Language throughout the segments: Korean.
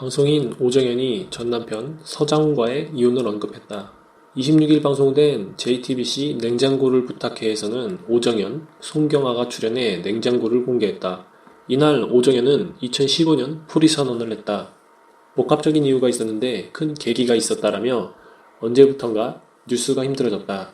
방송인 오정현이 전 남편 서장훈과의 이혼을 언급했다. 26일 방송된 JTBC 냉장고를 부탁해에서는 오정현, 송경아가 출연해 냉장고를 공개했다. 이날 오정현은 2015년 풀이 선언을 했다. 복합적인 이유가 있었는데 큰 계기가 있었다라며 언제부턴가 뉴스가 힘들어졌다.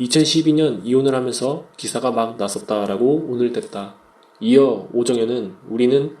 2012년 이혼을 하면서 기사가 막 났었다라고 오늘 뗐다. 이어 오정현은 우리는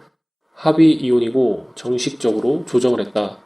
합의 이혼이고 정식적으로 조정을 했다.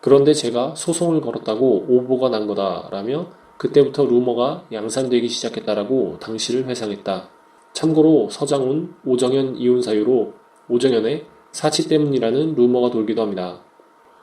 그런데 제가 소송을 걸었다고 오보가 난 거다라며 그때부터 루머가 양산되기 시작했다라고 당시를 회상했다. 참고로 서장훈, 오정현 이혼 사유로 오정현의 사치 때문이라는 루머가 돌기도 합니다.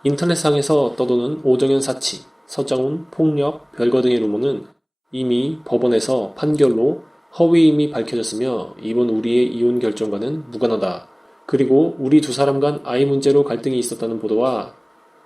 인터넷상에서 떠도는 오정현 사치, 서장훈 폭력, 별거 등의 루머는 이미 법원에서 판결로 허위임이 밝혀졌으며 이번 우리의 이혼 결정과는 무관하다. 그리고 우리 두 사람 간 아이 문제로 갈등이 있었다는 보도와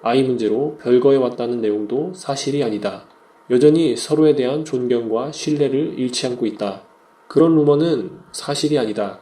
아이 문제로 별거해 왔다는 내용도 사실이 아니다. 여전히 서로에 대한 존경과 신뢰를 잃지 않고 있다. 그런 루머는 사실이 아니다.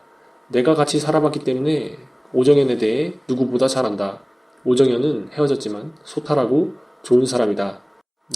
내가 같이 살아봤기 때문에 오정현에 대해 누구보다 잘 안다. 오정현은 헤어졌지만 소탈하고 좋은 사람이다.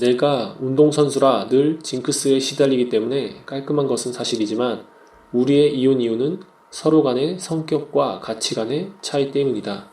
내가 운동선수라 늘 징크스에 시달리기 때문에 깔끔한 것은 사실이지만 우리의 이혼 이유는 서로 간의 성격과 가치관의 차이 때문이다.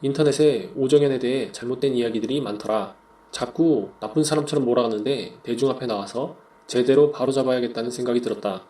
인터넷에 오정현에 대해 잘못된 이야기들이 많더라. 자꾸 나쁜 사람처럼 몰아가는데 대중 앞에 나와서 제대로 바로잡아야겠다는 생각이 들었다.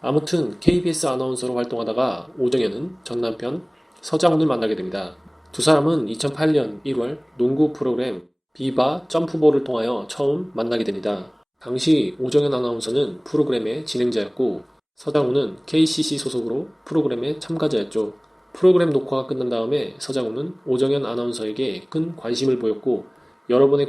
아무튼 KBS 아나운서로 활동하다가 오정현은 전 남편 서장훈을 만나게 됩니다. 두 사람은 2008년 1월 농구 프로그램 비바 점프볼을 통하여 처음 만나게 됩니다. 당시 오정현 아나운서는 프로그램의 진행자였고 서장훈은 KCC 소속으로 프로그램의 참가자였죠. 프로그램 녹화가 끝난 다음에 서장훈은 오정현 아나운서에게 큰 관심을 보였고 여러 번의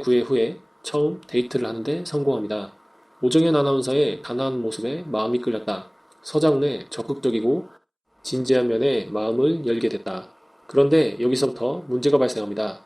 구애 후에 처음 데이트를 하는데 성공합니다. 오정현 아나운서의 단아한 모습에 마음이 끌렸다. 서장훈의 적극적이고 진지한 면에 마음을 열게 됐다. 그런데 여기서부터 문제가 발생합니다.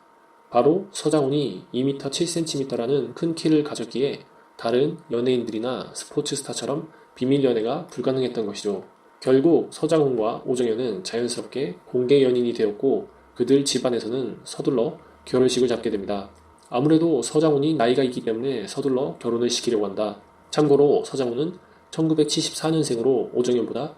바로 서장훈이 2m 7cm라는 큰 키를 가졌기에 다른 연예인들이나 스포츠 스타처럼 비밀 연애가 불가능했던 것이죠. 결국 서장훈과 오정현은 자연스럽게 공개 연인이 되었고 그들 집안에서는 서둘러 결혼식을 잡게 됩니다. 아무래도 서장훈이 나이가 있기 때문에 서둘러 결혼을 시키려고 한다. 참고로 서장훈은 1974년생으로 오정현보다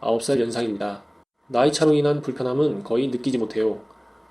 9살 연상입니다. 나이 차로 인한 불편함은 거의 느끼지 못해요.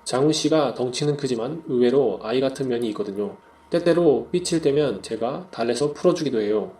장훈 씨가 덩치는 크지만 의외로 아이 같은 면이 있거든요. 때때로 삐칠 때면 제가 달래서 풀어주기도 해요.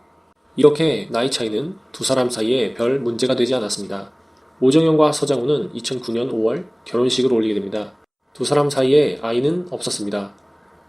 이렇게 나이 차이는 두 사람 사이에 별 문제가 되지 않았습니다. 오정현과 서장훈은 2009년 5월 결혼식을 올리게 됩니다. 두 사람 사이에 아이는 없었습니다.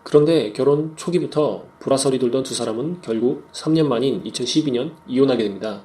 그런데 결혼 초기부터 불화설이 돌던 두 사람은 결국 3년 만인 2012년 이혼하게 됩니다.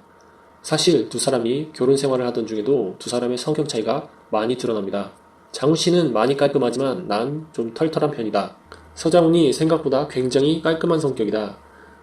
사실 두 사람이 결혼 생활을 하던 중에도 두 사람의 성격 차이가 많이 드러납니다. 장훈 씨는 많이 깔끔하지만 난 좀 털털한 편이다. 서장훈이 생각보다 굉장히 깔끔한 성격이다.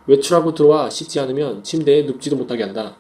외출하고 들어와 씻지 않으면 침대에 눕지도 못하게 한다.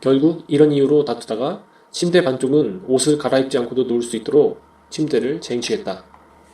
결국 이런 이유로 다투다가 침대 반쪽은 옷을 갈아입지 않고도 누울 수 있도록 침대를 쟁취했다.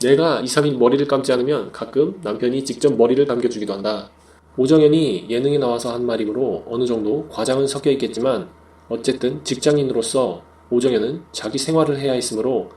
내가 2, 3일 머리를 감지 않으면 가끔 남편이 직접 머리를 감겨주기도 한다. 오정현이 예능에 나와서 한 말이므로 어느 정도 과장은 섞여 있겠지만 어쨌든 직장인으로서 오정현은 자기 생활을 해야 했으므로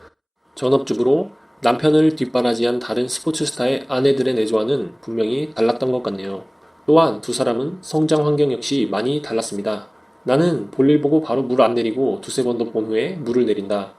전업주부로 남편을 뒷바라지한 다른 스포츠 스타의 아내들의 내조와는 분명히 달랐던 것 같네요. 또한 두 사람은 성장 환경 역시 많이 달랐습니다. 나는 볼일 보고 바로 물 안 내리고 두세 번 더 본 후에 물을 내린다.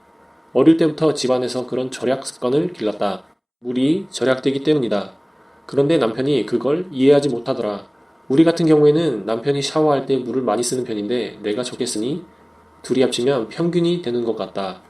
어릴 때부터 집안에서 그런 절약 습관을 길렀다. 물이 절약되기 때문이다. 그런데 남편이 그걸 이해하지 못하더라. 우리 같은 경우에는 남편이 샤워할 때 물을 많이 쓰는 편인데 내가 적게 쓰니 둘이 합치면 평균이 되는 것 같다.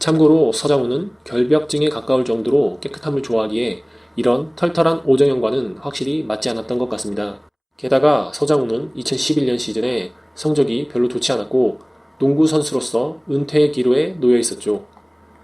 참고로 서장훈은 결벽증에 가까울 정도로 깨끗함을 좋아하기에 이런 털털한 오정현과는 확실히 맞지 않았던 것 같습니다. 게다가 서장훈은 2011년 시즌에 성적이 별로 좋지 않았고 농구 선수로서 은퇴의 기로에 놓여 있었죠.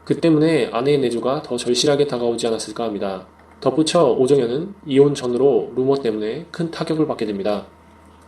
그 때문에 아내의 내조가 더 절실하게 다가오지 않았을까 합니다. 덧붙여 오정현은 이혼 전으로 루머 때문에 큰 타격을 받게 됩니다.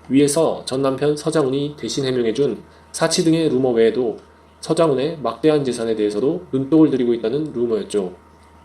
위에서 전 남편 서장훈이 대신 해명해준 사치 등의 루머 외에도 서장훈의 막대한 재산에 대해서도 눈독을 들이고 있다는 루머였죠.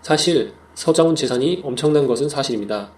사실 서장훈 재산이 엄청난 것은 사실입니다.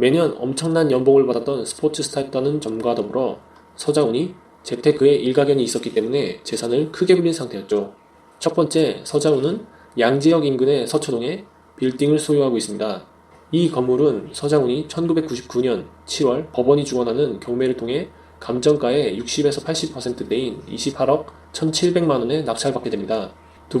매년 엄청난 연봉을 받았던 스포츠 스타였다는 점과 더불어 서장훈이 재테크에 일가견이 있었기 때문에 재산을 크게 불린 상태였죠. 첫 번째, 서장훈은 양지역 인근의 서초동에 빌딩을 소유하고 있습니다. 이 건물은 서장훈이 1999년 7월 법원이 주관하는 경매를 통해 감정가의 60에서 80%대인 28억 1,700만 원에 낙찰받게 됩니다. 두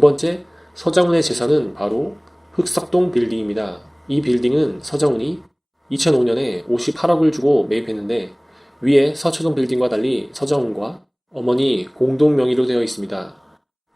번째, 서장훈의 재산은 바로 흑석동 빌딩입니다. 이 빌딩은 서장훈이 2005년에 58억을 주고 매입했는데 위에 서초동 빌딩과 달리 서장훈과 어머니 공동 명의로 되어 있습니다.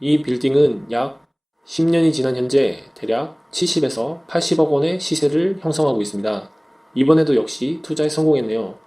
이 빌딩은 약 10년이 지난 현재 대략 70에서 80억 원의 시세를 형성하고 있습니다. 이번에도 역시 투자에 성공했네요.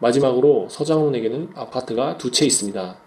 마지막으로 서장훈에게는 아파트가 두 채 있습니다.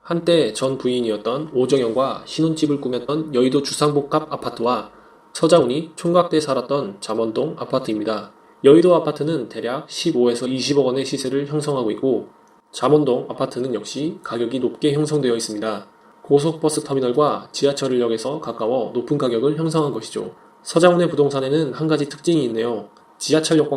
한때 전 부인이었던 오정영과 신혼집을 꾸몄던 여의도 주상복합 아파트와 서장훈이 총각때 살았던 잠원동 아파트입니다. 여의도 아파트는 대략 15에서 20억 원의 시세를 형성하고 있고 잠원동 아파트는 역시 가격이 높게 형성되어 있습니다. 고속버스 터미널과 지하철역에서 가까워 높은 가격을 형성한 것이죠. 서장훈의 부동산에는 한 가지 특징이 있네요. 지하철역과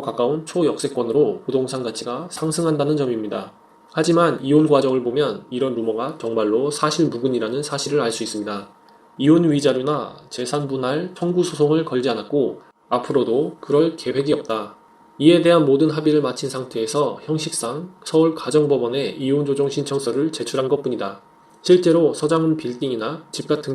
가까운 초역세권으로 부동산 가치가 상승한다는 점입니다. 하지만 이혼 과정을 보면 이런 루머가 정말로 사실무근이라는 사실을 알 수 있습니다. 이혼 위자료나 재산 분할 청구 소송을 걸지 않았고 앞으로도 그럴 계획이 없다. 이에 대한 모든 합의를 마친 상태에서 형식상 서울 가정법원에 이혼 조정 신청서를 제출한 것뿐이다. 실제로 서장훈 빌딩이나 집 같은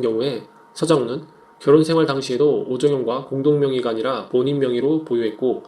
경우에 서장훈은 결혼 생활 당시에도 오정영과 공동 명의가 아니라 본인 명의로 보유했고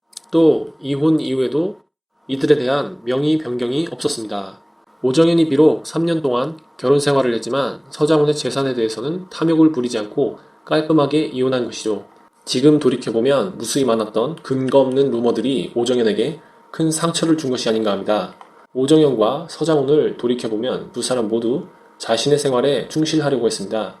또 이혼 이후에도 이들에 대한 명의 변경이 없었습니다. 오정현이 비록 3년 동안 결혼 생활을 했지만 서장훈의 재산에 대해서는 탐욕을 부리지 않고 깔끔하게 이혼한 것이죠. 지금 돌이켜보면 무수히 많았던 근거 없는 루머들이 오정현에게 큰 상처를 준 것이 아닌가 합니다. 오정현과 서장훈을 돌이켜보면 두 사람 모두 자신의 생활에 충실하려고 했습니다.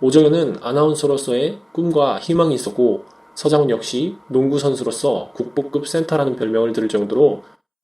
오정현은 아나운서로서의 꿈과 희망이 있었고 서장훈 역시 농구 선수로서 국보급 센터라는 별명을 들을 정도로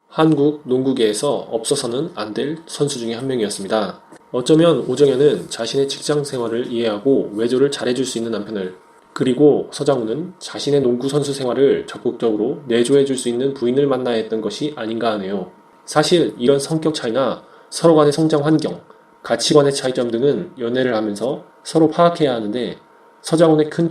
한국 농구계에서 없어서는 안 될 선수 중에 한 명이었습니다. 어쩌면 오정현은 자신의 직장 생활을 이해하고 외조를 잘해줄 수 있는 남편을 그리고 서장훈은 자신의 농구 선수 생활을 적극적으로 내조해 줄 수 있는 부인을 만나야 했던 것이 아닌가 하네요. 사실 이런 성격 차이나 서로 간의 성장 환경, 가치관의 차이점 등은 연애를 하면서 서로 파악해야 하는데 서장훈의 큰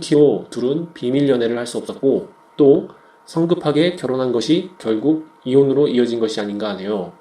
키로 둘은 비밀 연애를 할 수 없었고 또 성급하게 결혼한 것이 결국 이혼으로 이어진 것이 아닌가 하네요.